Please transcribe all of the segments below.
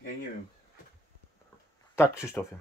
Ja nie wiem. Tak, Krzysztofie.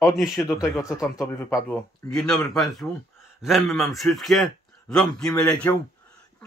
Odnieś się do tego, co tam tobie wypadło. Dzień dobry Państwu. Zęby mam wszystkie, ząb nie wyleciał.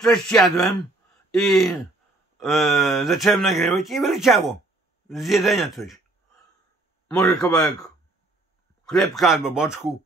Coś jadłem i e, zacząłem nagrywać i wyleciało. Z jedzenia coś. Może kawałek chlebka albo boczku.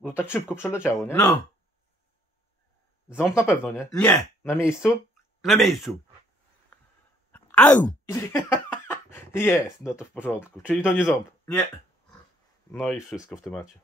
Bo tak szybko przeleciało, nie? No, Ząb na pewno, nie? nie, Na miejscu? na miejscu. Au! Jest, no to w porządku. Czyli to nie ząb. Nie, No i wszystko w temacie.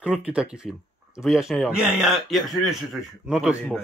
Krótki taki film. Wyjaśniający. nie, ja, ja chcę jeszcze coś No to mów.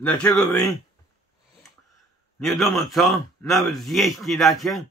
Dlaczego wy nie wiadomo co, nawet zjeść nie dacie,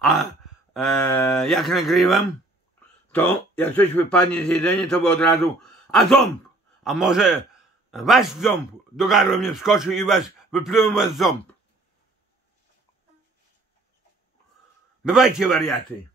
a e, jak nagrywam, to jak coś wypadnie z jedzenia, to by od razu, a ząb, a może wasz ząb do gardła mnie wskoczył i was wypluł was ząb. Bywajcie wariaty.